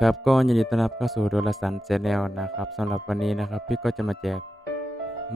ครับก็ยินดีต้อนรับเข้าสู่โดลสันแชนแนลนะครับสำหรับวันนี้นะครับ พี่ก็จะมาแจก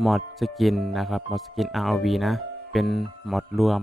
มอดสกินนะครับมอดสกิน ROV นะ เป็นมอดรวม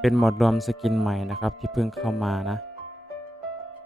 เป็นมอดรวมสกินใหม่นะครับที่เพิ่งเข้ามานะ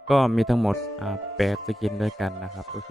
ก็มีทั้งหมดอ่าแปดสกินด้วยกันนะครับโอเค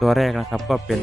ตัวแรกนะครับก็เป็น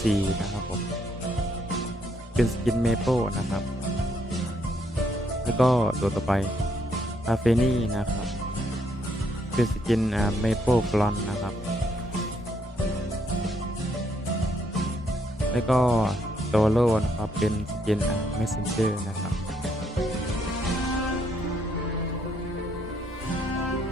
C นะครับผมเป็นสกินเมเปิลนะครับ แล้วก็ตัวต่อไปคาเฟนี่นะครับ เป็นสกินอ่าเมเปิลบลอนนะครับ แล้วก็โตโลนะครับ เป็นสกินอ่าเมสเซนเจอร์นะครับ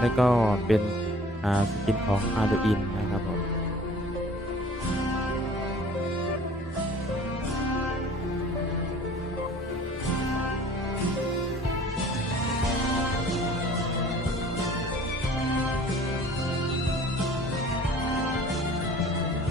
แล้วก็เป็นสกินของ a r d u i n นะครับผม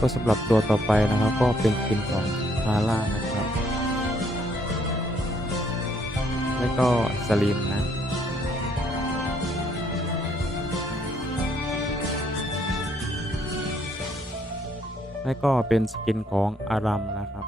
ก็สำหรับตัวต่อไปนะครับ ก็เป็นสกินของฮาร่านะครับ แล้วก็สลิมนะแล้วก็เป็นสกินของอารัมนะครับ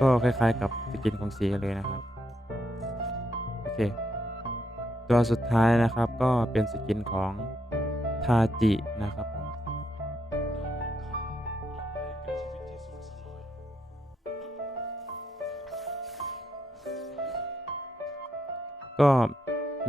ก็คล้ายๆกับสกินของสีเลยนะครับ โอเค ตัวสุดท้ายนะครับก็เป็นสกินของ ทาจินะครับผมก็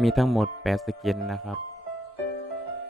มีทั้งหมด 8 สกินนะครับ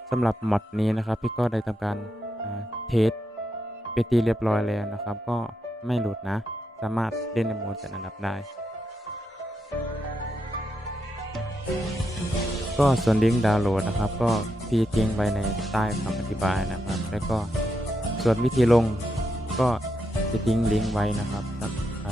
สำหรับมอดนี้นะครับ พี่ก็ได้ทำการเทสเป็นที่เรียบร้อยแล้วนะครับ ก็ไม่หลุดนะ สามารถเล่นในโหมดจัดอันดับได้ ก็ส่วนลิงก์ดาวน์โหลดนะครับ ก็พี่ทิ้งไว้ในใต้คำอธิบายนะครับ แล้วก็ส่วนวิธีลงก็จะทิ้งลิงก์ไว้นะครับ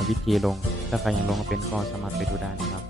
วิธีลง ถ้าใครยังลงเป็นก็สามารถไปดูได้นะครับ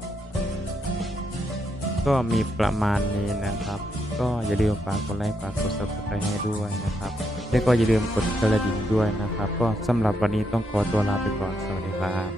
ก็มีประมาณนี้นะครับ ก็อย่าลืมฝากกดไลค์ฝากกด subscribe ให้ด้วยนะครับแล้วก็อย่าลืมกดกระดิ่งด้วยนะครับ ก็สำหรับวันนี้ต้องขอตัวลาไปก่อนสวัสดีครับ